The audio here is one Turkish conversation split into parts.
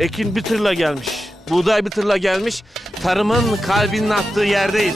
Ekin bir tırla gelmiş. Buğday bir tırla gelmiş. Tarımın kalbinin attığı yerdeyiz.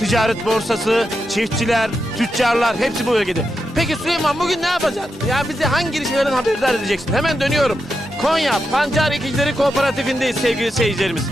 Ticaret borsası, çiftçiler, tüccarlar hepsi bu bölgede. Peki Süleyman bugün ne yapacaksın? Ya bizi hangi ilişkilerden haberdar edeceksin? Hemen dönüyorum. Konya Pancar Ekicileri Kooperatifindeyiz sevgili seyircilerimiz.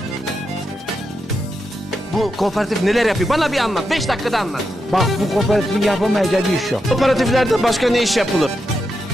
Bu kooperatif neler yapıyor? Bana bir anlat. Beş dakikada anlat. Bak bu kooperatifin yapamayacağı bir iş yok. Kooperatiflerde başka ne iş yapılır?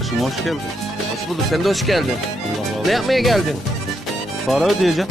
Şimdi hoş geldin. Hoş bulduk. Sen de hoş geldin. Ne yapmaya geldin? Para ödeyeceğim.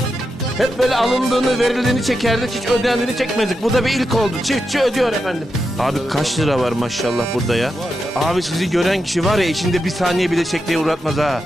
Hep böyle alındığını, verildiğini çekerdik, hiç ödendiğini çekmezdik. Bu da bir ilk oldu. Çiftçi ödüyor efendim. Abi kaç lira var maşallah burada ya? Abi sizi gören kişi var ya içinde bir saniye bile çektiğe uğratmaz ha.